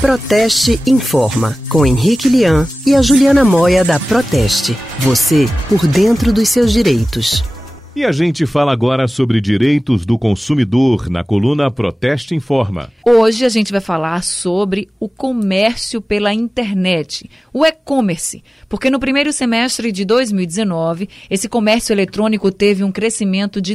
Proteste Informa, com Henrique Lian e a Juliana Moia da Proteste. Você por dentro dos seus direitos. E a gente fala agora sobre direitos do consumidor na coluna Proteste Informa. Hoje a gente vai falar sobre o comércio pela internet, o e-commerce, porque no primeiro semestre de 2019, esse comércio eletrônico teve um crescimento de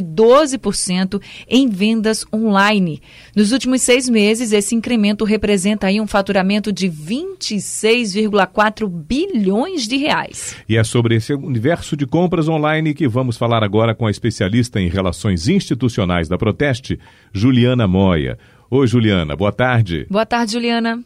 12% em vendas online. Nos últimos seis meses, esse incremento representa aí um faturamento de 26,4 bilhões de reais. E é sobre esse universo de compras online que vamos falar agora com a especialista em relações institucionais da Proteste, Juliana Moia. Oi, Juliana, boa tarde. Boa tarde, Juliana.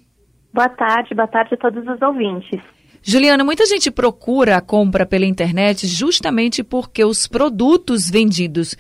Boa tarde, boa tarde a todos os ouvintes. Juliana, muita gente procura a compra pela internet justamente porque os produtos vendidos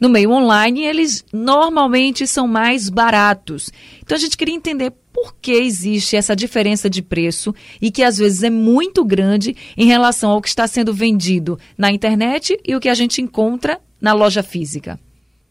no meio online, eles normalmente são mais baratos. Então a gente queria entender por que existe essa diferença de preço e que às vezes é muito grande em relação ao que está sendo vendido na internet e o que a gente encontra na loja física.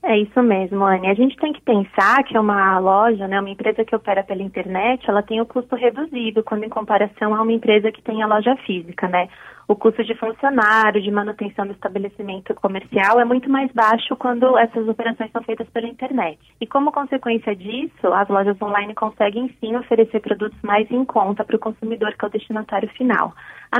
É isso mesmo, Anne. A gente tem que pensar que uma loja, né, uma empresa que opera pela internet, ela tem o custo reduzido quando em comparação a uma empresa que tem a loja física, né? O custo de funcionário, de manutenção do estabelecimento comercial é muito mais baixo quando essas operações são feitas pela internet. E como consequência disso, as lojas online conseguem sim oferecer produtos mais em conta para o consumidor, que é o destinatário final. A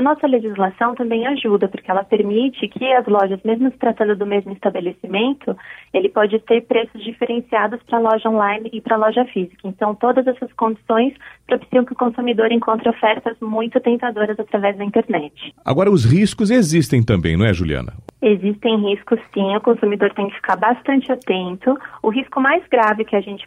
nossa legislação também ajuda, porque ela permite que as lojas, mesmo se tratando do mesmo estabelecimento, ele pode ter preços diferenciados para a loja online e para a loja física. Então, todas essas condições propiciam que o consumidor encontre ofertas muito tentadoras através da internet. Agora, os riscos existem também, não é, Juliana? Existem riscos, sim. O consumidor tem que ficar bastante atento. O risco mais grave que a gente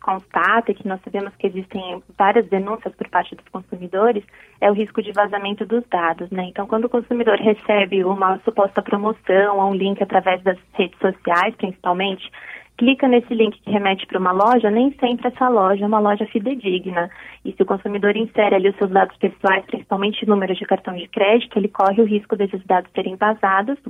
constata, e que nós sabemos que existem várias denúncias por parte dos consumidores, é o risco de vazamento dos dados. Né? Então, quando o consumidor recebe uma suposta promoção ou um link através das redes sociais, principalmente, clica nesse link que remete para uma loja, nem sempre essa loja é uma loja fidedigna. E se o consumidor insere ali os seus dados pessoais, principalmente números de cartão de crédito, ele corre o risco desses dados serem vazados, do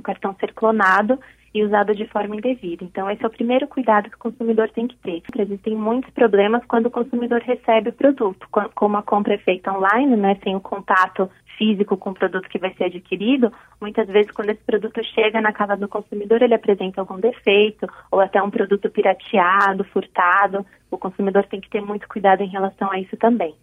cartão ser clonado e usado de forma indevida. Então, esse é o primeiro cuidado que o consumidor tem que ter. Existem muitos problemas quando o consumidor recebe o produto, como a compra é feita online, né, sem o contato físico com o produto que vai ser adquirido, muitas vezes quando esse produto chega na casa do consumidor, ele apresenta algum defeito ou até um produto pirateado, furtado. O consumidor tem que ter muito cuidado em relação a isso também.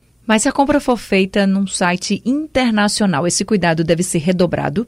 Mas se a compra for feita num site internacional, esse cuidado deve ser redobrado?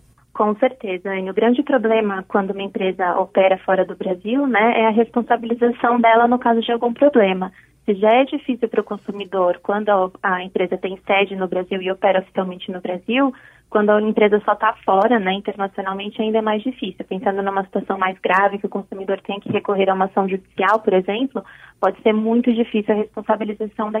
Com certeza, e o grande problema quando uma empresa opera fora do Brasil, né, é a responsabilização dela no caso de algum problema. Se já é difícil para o consumidor quando a empresa tem sede no Brasil e opera oficialmente no Brasil, quando a empresa só está fora, né, internacionalmente, ainda é mais difícil. Pensando numa situação mais grave, que o consumidor tem que recorrer a uma ação judicial, por exemplo, pode ser muito difícil a responsabilização da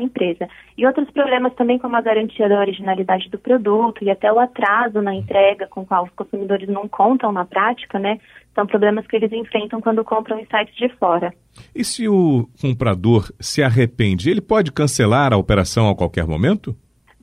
empresa. E outros problemas também, como a garantia da originalidade do produto e até o atraso na entrega, com o qual os consumidores não contam na prática, né, são problemas que eles enfrentam quando compram em sites de fora. E se o comprador se arrepende, ele pode cancelar a operação a qualquer momento?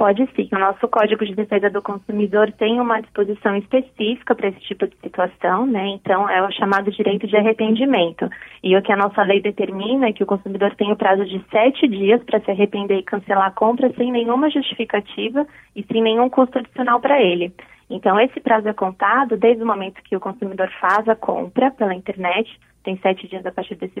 Pode sim. O nosso Código de Defesa do Consumidor tem uma disposição específica para esse tipo de situação, né? Então, é o chamado direito de arrependimento. E o que a nossa lei determina é que o consumidor tem o prazo de sete dias para se arrepender e cancelar a compra sem nenhuma justificativa e sem nenhum custo adicional para ele. Então, esse prazo é contado desde o momento que o consumidor faz a compra pela internet tem sete dias a partir desse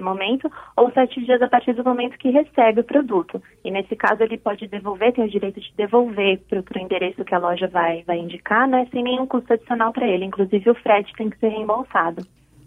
momento, ou sete dias a partir do momento que recebe o produto. E nesse caso ele pode devolver, tem o direito de devolver para o endereço que a loja vai, vai indicar, né, sem nenhum custo adicional para ele. Inclusive o frete tem que ser reembolsado.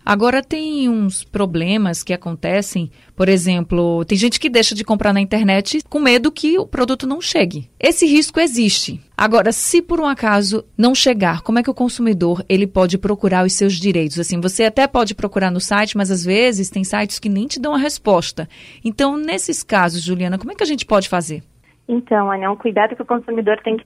Agora tem uns problemas que acontecem, por exemplo, tem gente que deixa de comprar na internet com medo que o produto não chegue. Esse risco existe. Agora, se por um acaso não chegar, como é que o consumidor ele pode procurar os seus direitos? Assim, você até pode procurar no site, mas às vezes tem sites que nem te dão a resposta. Então, nesses casos, Juliana, como é que a gente pode fazer? Então, é um cuidado que o consumidor tem que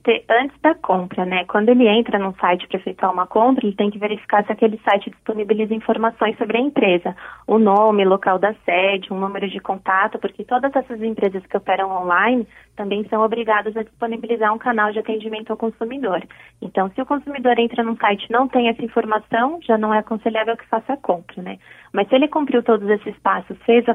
ter antes da compra, né? Quando ele entra num site para efetuar uma compra, ele tem que verificar se aquele site disponibiliza informações sobre a empresa, o nome, local da sede, um número de contato, porque todas essas empresas que operam online também são obrigadas a disponibilizar um canal de atendimento ao consumidor. Então, se o consumidor entra num site e não tem essa informação, já não é aconselhável que faça a compra, né? Mas se ele cumpriu todos esses passos, fez a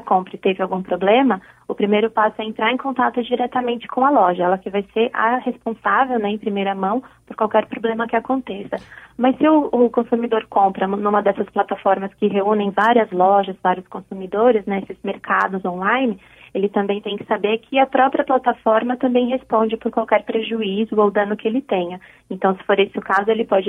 compra e teve algum problema, o primeiro passo é entrar em contato diretamente com a loja, ela que vai ser a responsável, né, em primeira mão, por qualquer problema que aconteça. Mas se o, o consumidor compra numa dessas plataformas que reúnem várias lojas, vários consumidores, né, esses mercados online, ele também tem que saber que a própria plataforma também responde por qualquer prejuízo ou dano que ele tenha. Então, se for esse o caso, ele pode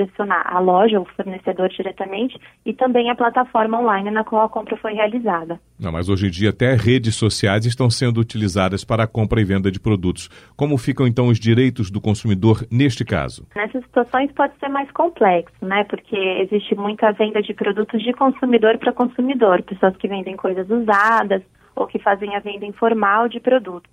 acionar a loja ou o fornecedor diretamente e também a plataforma online na qual a compra foi realizada. Não, mas hoje em dia até redes sociais estão sendo utilizadas para a compra e venda de produtos. Como ficam então os direitos do consumidor neste caso? Nessas situações pode ser mais complexo, né? Porque existe muita venda de produtos de consumidor para consumidor, pessoas que vendem coisas usadas ou que fazem a venda informal de produtos,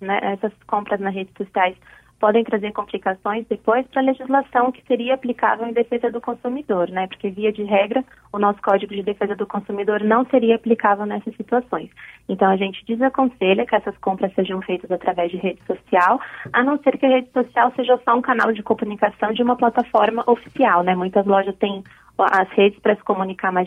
né? Essas compras nas redes sociais podem trazer complicações depois para a legislação que seria aplicável em defesa do consumidor, né? Porque via de regra, o nosso Código de Defesa do Consumidor não seria aplicável nessas situações. Então a gente desaconselha que essas compras sejam feitas através de rede social, a não ser que a rede social seja só um canal de comunicação de uma plataforma oficial, né? Muitas lojas têm as redes para se comunicar mais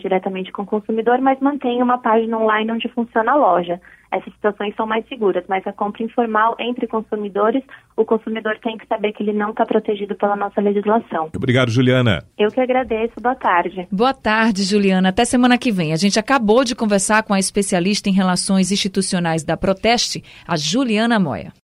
diretamente com o consumidor, mas mantém uma página online onde funciona a loja. Essas situações são mais seguras, mas a compra informal entre consumidores, o consumidor tem que saber que ele não está protegido pela nossa legislação. Obrigado, Juliana. Eu que agradeço. Boa tarde. Boa tarde, Juliana. Até semana que vem. A gente acabou de conversar com a especialista em relações institucionais da Proteste, a Juliana Moya.